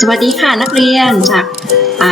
สวัสดีค่ะนักเรียนจาก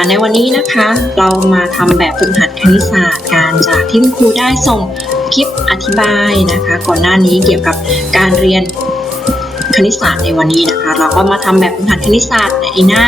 ในวันนี้นะคะ เรามาทำแบบฝึกหัดคณิตศาสตร์การจากที่คุณครูได้ส่งคลิปอธิบายนะคะ ก่อนหน้านี้เกี่ยวกับการเรียนคณิตศาสตร์ในวันนี้นะคะ เราก็มาทำแบบฝึกหัดคณิตศาสตร์ในหน้า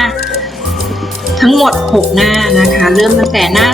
ทั้งหมด 6 หน้านะคะ เริ่มตั้งแต่หน้า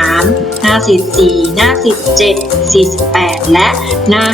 43 หน้า 44 หน้า 47 48 และหน้า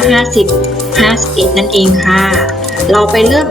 50 51 นั่นเองค่ะ เราไปเริ่ม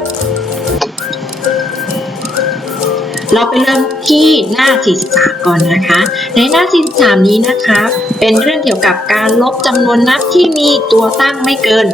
เราไปเริ่มที่หน้า 43 ก่อนนะคะ ในหน้า 43 นี้นะคะ เป็นเรื่องเกี่ยวกับการลบจำนวนนับที่มีตัวตั้งไม่เกิน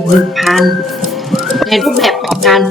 1,000 ในรูปแบบของการ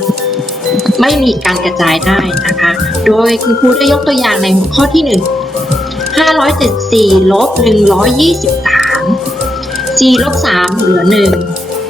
ไม่มีการกระจายได้นะคะ โดยคุณครูได้ยกตัวอย่างในหัวข้อที่ 1 574ลบ123 4ลบ3เหลือ 1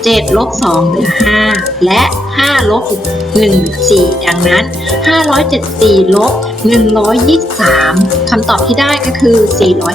7ลบ2เหลือ 5 และ 5 ลบ1เหลือ4ดังนั้น 574 ลบ 123 คำตอบที่ได้ก็คือ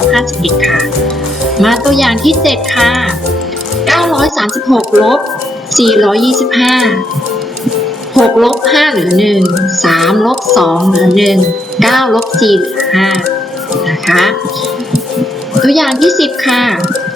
451 ค่ะ มาตัวอย่างที่ 7 ค่ะ 936 ลบ 425 6ลบ5เหลือ 1 3ลบ2เหลือ 1 9ลบ4เหลือ5นะคะ ตัวอย่างที่ 10 ค่ะ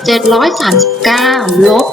739 ลบ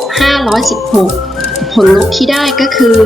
516 ผลลบที่ได้ก็คือ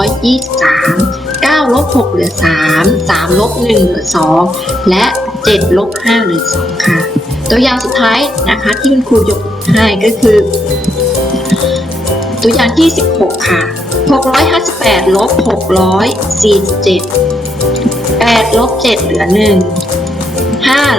223 9 ลบ 6 เหลือ 3 3 ลบ 1 เหลือ 2 และ 7 ลบ 5 เหลือ 2 ค่ะ ตัวอย่างสุดท้ายนะคะที่คุณครูยกให้ก็คือ ตัวอย่างที่ 16 ค่ะ 658 ลบ 647 8 ลบ 7 เหลือ 1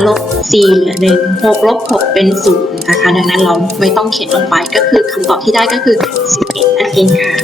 ลบ4เหลือ1 6ลบ6เป็น0นะคะ ดังนั้นเราไม่ต้องเขียนลงไปก็คือคำตอบที่ได้ก็คือ11นั่นเองค่ะ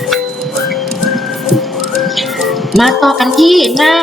มาต่อกันที่หน้า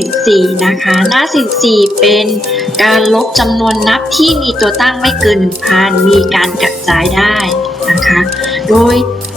44 นะคะ หน้า 44 เป็นการลบจำนวนนับที่มีตัวตั้งไม่เกิน 1,000 มีการกระจายได้นะคะ โดย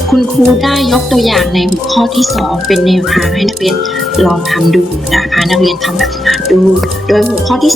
คุณครูได้ยกตัวอย่างในหัวข้อที่ 2 เป็นแนวทางให้นักเรียนลองทำดูนะคะ นักเรียนทำแบบฝึกหัดดู โดยหัวข้อที่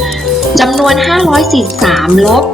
2จำนวน 543ลบ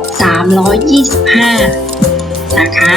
325 นะคะ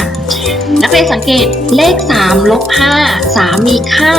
นักเรียนสังเกตเลข3ลบ5 3 มีค่า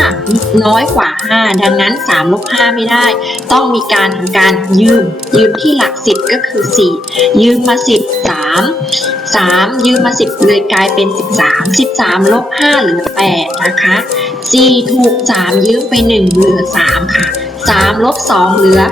น้อยกว่า 5 ดังนั้น3ลบ5ไม่ได้ ต้องมีการทำการยืม ยืมที่หลัก 10 ก็คือ 4 ยืมมา 10 3 3 ยืมมา 10 เลยกลายเป็น 13 13ลบ5เหลือ 8 นะคะ4ถูก 3 ยืมไป 1 เหลือ 3 ค่ะ3ลบ2เหลือ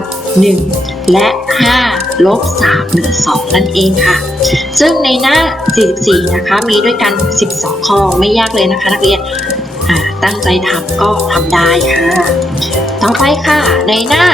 1 และ 5 ลบ3เหลือ 2 นั่นเองค่ะ ซึ่งในหน้า 44 นะคะ มีด้วยกัน 12 ข้อไม่ยากเลยนะคะนักเรียนตั้งใจทำก็ทำได้ค่ะ ต่อไปค่ะ ในหน้า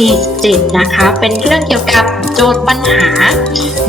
47 นะคะ เป็นเรื่องเกี่ยวกับโจทย์ปัญหา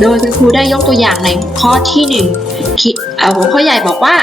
โดยคุณครูได้ยกตัวอย่างในข้อที่ 1 คิดหัวข้อใหญ่บอกว่า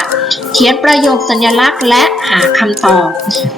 เขียนประโยคสัญลักษณ์และหาคำตอบ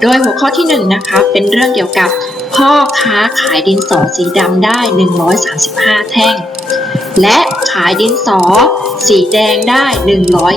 โดยหัวข้อที่ 1 นะคะ เป็นเรื่องเกี่ยวกับ พ่อค้าขายดินสอสีดำได้ 135 แท่ง และขายดินสอสีแดงได้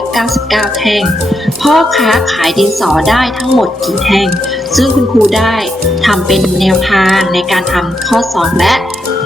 199 แท่ง พ่อค้าขายดินสอได้ทั้งหมดกี่แท่ง ซึ่งคุณครูได้ทำเป็นแนวทางในการทำข้อ 2 และ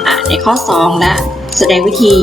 อ่าในข้อ 2 และแสดงวิธี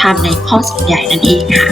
ทำในข้อ2ใหญ่นั่นเองค่ะ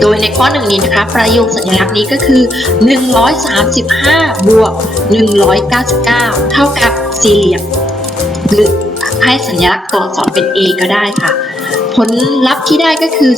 โดยในข้อหนึ่งนี้นะคะ ประโยคสัญลักษณ์นี้ก็คือ 135 บวก 199 เท่ากับ สี่เหลี่ยมหรือให้สัญลักษณ์ตัวอักษรเป็น A ก็ได้ค่ะ ผลลัพธ์ที่ได้ก็คือ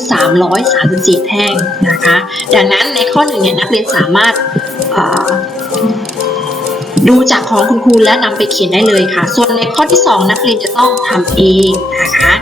334 แท่งนะคะ ดังนั้นในข้อหนึ่งเนี่ยนักเรียนสามารถดูจากของคุณครูและนำไปเขียนได้เลยค่ะ ส่วนในข้อที่ 2 นักเรียนจะต้องทำเองนะคะ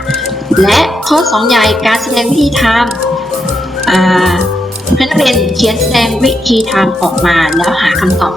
และข้อ 2 ใหญ่การแสดงวิธีทำให้นักเรียนเขียนแสดงวิธีทำออกมาแล้วหาคำตอบ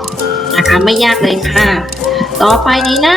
นะคะไม่ยากเลยค่ะ ต่อไปในหน้า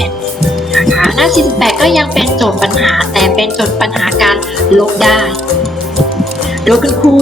48 นะคะ หน้า 48 ก็ยังเป็นโจทย์ปัญหา แต่เป็นโจทย์ปัญหาการลบได้ โดยคุณครู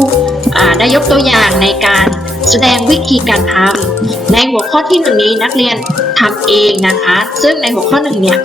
ได้ยกตัวอย่างในการแสดงวิธีการทำในหัวข้อที่หนึ่งนี้นักเรียนทำเองนะคะ ซึ่งในหัวข้อหนึ่งเนี่ย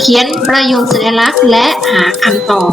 เขียนประโยคสัญลักษณ์และหาคำตอบ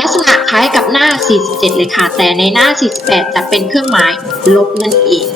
ลักษณะคล้ายกับหน้า 47 เลยค่ะ แต่ในหน้า 48 จะเป็นเครื่องหมายลบนั่นเอง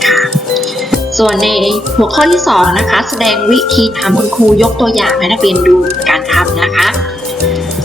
ส่วนในหัวข้อที่ 2 นะคะ แสดงวิธีทำคุณครูยกตัวอย่างให้นักเรียนดูการทำนะคะ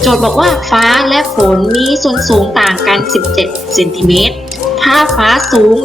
โจทย์บอกว่าฟ้าและฝนมีส่วนสูงต่างกัน 17เซนติเมตรถ้าฟ้าสูง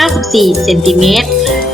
154เซนติเมตร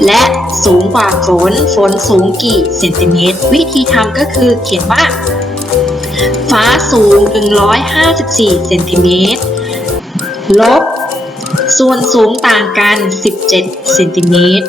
และสูงกว่าฝน ฝนสูงกี่เซนติเมตร วิธีทำก็คือเขียนว่า ฟ้าสูง 154เซนติเมตรลบส่วนสูงต่างกัน 17เซนติเมตร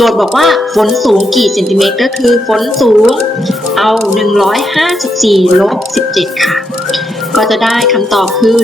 โจทย์บอกว่าฝนสูงกี่เซนติเมตรก็คือฝนสูงเอา 154ลบ17 ค่ะ ก็จะได้คำตอบคือ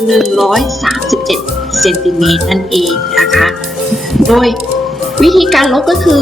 137เซนติเมตรนั่นเองนะคะ โดยวิธีการลบก็คือ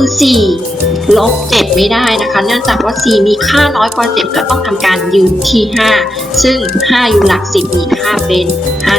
4 ลบ 7 ไม่ได้นะคะ เนื่องจากว่า 4 มีค่าน้อยกว่า 7 ก็ต้องทำการยืมที่ 5 ซึ่ง 5 อยู่หลัก 10 มีค่าเป็น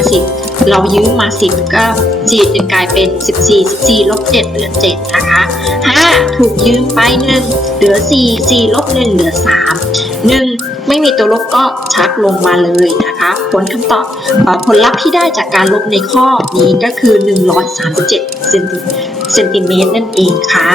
50 เรายืมมา10ก็4จึงกลายเป็น14 14ลบ7เหลือ7นะคะ5ถูกยืมไป1เหลือ4 4ลบ1เหลือ3 1ไม่มีตัวลบก็ชักลงมาเลยนะคะ ผลคำตอบผลลัพธ์ที่ได้จากการลบในข้อนี้ก็คือ 137เซนติเซนติเมตรนั่นเองค่ะ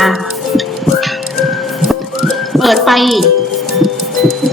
เปิดไป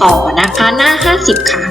ต่อนะคะหน้า 50 ค่ะ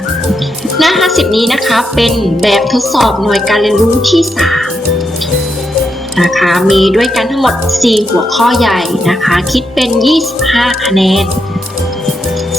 หน้า 50 นี้นะคะเป็นแบบทดสอบหน่วยการเรียนรู้ที่ 3 นะคะ มีด้วยกันทั้งหมด 4 หัวข้อใหญ่นะคะ คิดเป็น 25 คะแนน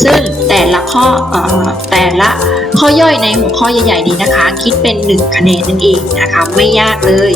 ซึ่งแต่ละข้ออแต่ละข้อย่อยในหัวข้อใหญ่ๆนี้นะคะ คิดเป็น 1 คะแนนนั่นเองนะคะ ไม่ยากเลย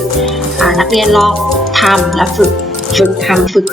นักเรียนลองทำและฝึกฝึกทำฝึก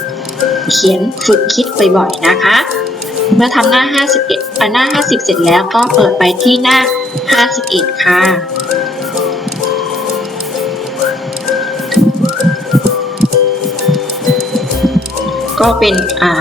เขียนฝึกคิดบ่อยๆนะคะ เมื่อทำหน้า 51อ่าหน้า 50 เสร็จแล้วก็เปิดไปที่หน้า 51 ค่ะ ก็เป็นอ่า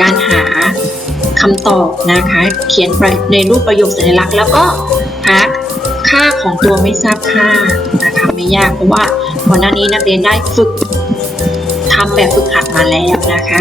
การหาคำตอบนะคะ เขียนไปในรูปประโยคสัญลักษณ์ แล้วก็หาค่าของตัวไม่ทราบค่านะคะไม่ยากเพราะว่าก่อนหน้านี้นักเรียนได้ฝึกทำแบบฝึกหัดมาแล้วนะคะ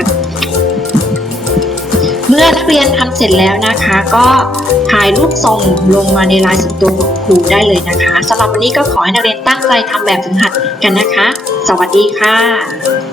เรียนทำเสร็จแล้วนะคะ ก็ถ่ายรูปส่งลงมาในไลน์ส่วนตัวของครูได้เลยนะคะสำหรับวันนี้ก็ขอให้นักเรียนตั้งใจทำแบบฝึกหัดกันนะคะ สวัสดีค่ะ